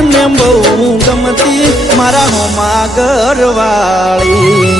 દિલને બહુ ગમતી મારા હોમા ઘરવાળી.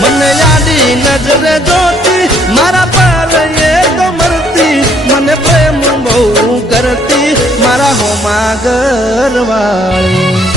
મને યાદી નજરે જોતી, મારા પર એ તો મરતી. મને પ્રેમ બહુ કરતી, મારા હોમા ઘરવાળી.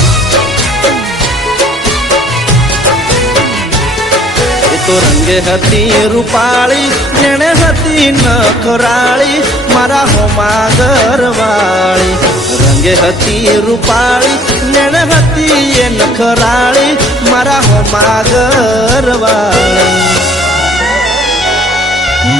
તો રંગે હતી રૂપાળી, જેણે હતી નખરાળી, મારા હોમા ઘરવાળી. રંગે હતી રૂપાળી, જેણે હતી એ નખરાળી, મારા હોમા ઘરવાળી.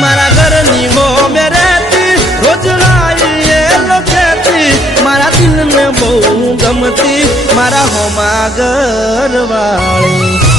મારા ઘરની હો મે રહેતી રોજ લાઈ એ લોકેતી મારા દિલને બહુ ગમતી, મારા હોમા ઘરવાળી.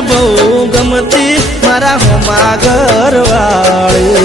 બહુ ગમતી મારા હોમા ઘરવાળી.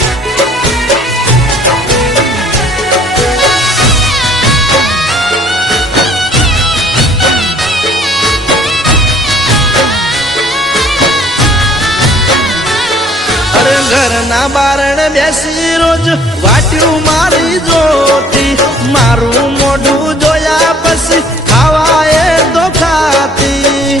ઘરના બારણ બેસી રોજ વાટ્યું મારી જોતી, મારું મોઢું જોયા પછી ખાવાએ તો ખાતી.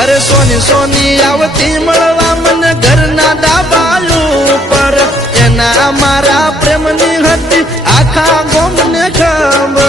અરે સોની સોની આવતી મળવા મને ઘરના ડાબાયું પર. એના મારા પ્રેમની હતી આખા ગોમને ખબર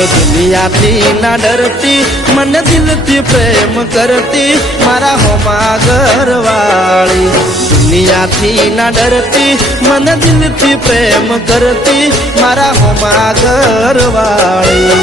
તો દુનિયાથી ના ડરતી, મને દિલથી પ્રેમ કરતી, મારા હોમા ઘરવાળી. દુનિયાથી ના ડરતી, મને દિલથી પ્રેમ કરતી, મારા હોમા ઘરવાળી.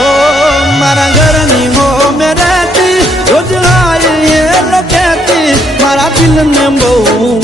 ઓ મારા ઘરની હો મે રહેતી, રોજ લાઈ કહેતી, મારા દિલને બહુ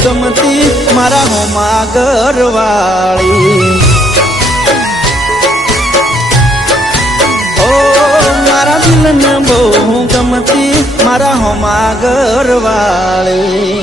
ગમતી, મારા હોમા ઘરવાળી. મારા બહુ ગમતી મારા હોમા ઘરવાળી